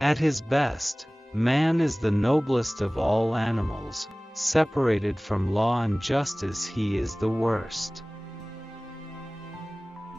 At his best, man is the noblest of all animals, separated from law and justice he is the worst.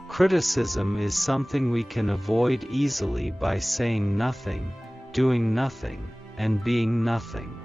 Criticism is something we can avoid easily by saying nothing, doing nothing, and being nothing.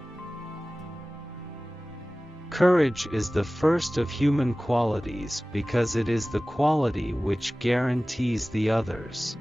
Courage is the first of human qualities because it is the quality which guarantees the others.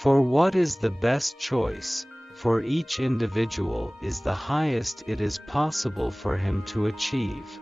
For what is the best choice, for each individual is the highest it is possible for him to achieve.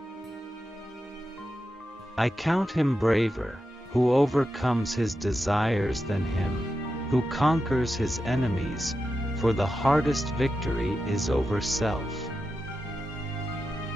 I count him braver, who overcomes his desires than him, who conquers his enemies, for the hardest victory is over self.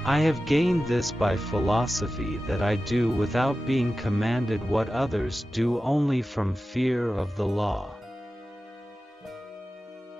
I have gained this by philosophy that I do without being commanded what others do only from fear of the law.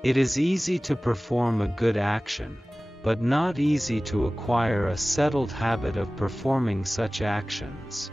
It is easy to perform a good action, but not easy to acquire a settled habit of performing such actions.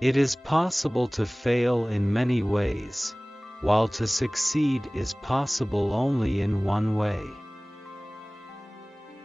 It is possible to fail in many ways, while to succeed is possible only in one way.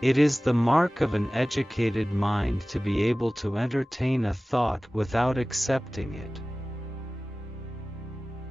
It is the mark of an educated mind to be able to entertain a thought without accepting it.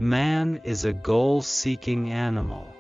Man is a goal-seeking animal.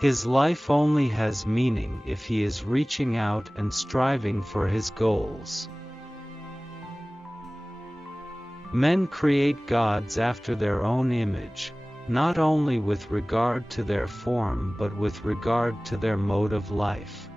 His life only has meaning if he is reaching out and striving for his goals. Men create gods after their own image, not only with regard to their form but with regard to their mode of life.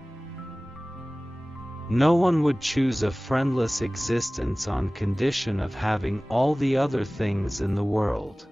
No one would choose a friendless existence on condition of having all the other things in the world.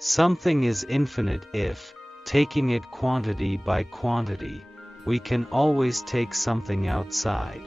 Something is infinite if, taking it quantity by quantity, we can always take something outside.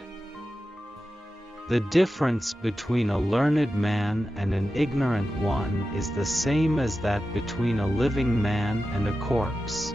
The difference between a learned man and an ignorant one is the same as that between a living man and a corpse.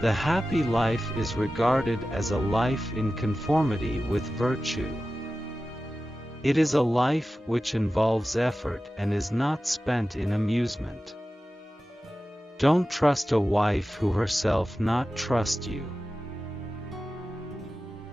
The happy life is regarded as a life in conformity with virtue. It is a life which involves effort and is not spent in amusement. Don't trust a wife who herself not trust you.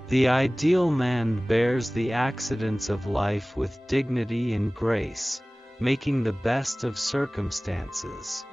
The ideal man bears the accidents of life with dignity and grace, making the best of circumstances.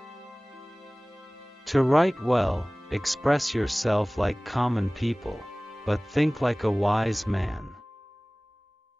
To write well, express yourself like common people, but think like a wise man.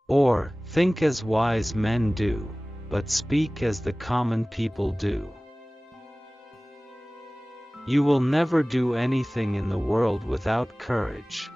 Or, think as wise men do, but speak as the common people do. You will never do anything in the world without courage.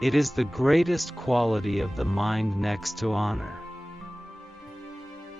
It is the greatest quality of the mind next to honor.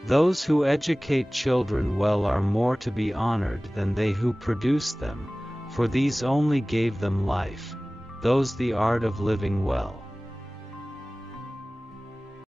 Those who educate children well are more to be honored than they who produce them, for these only gave them life, those the art of living well.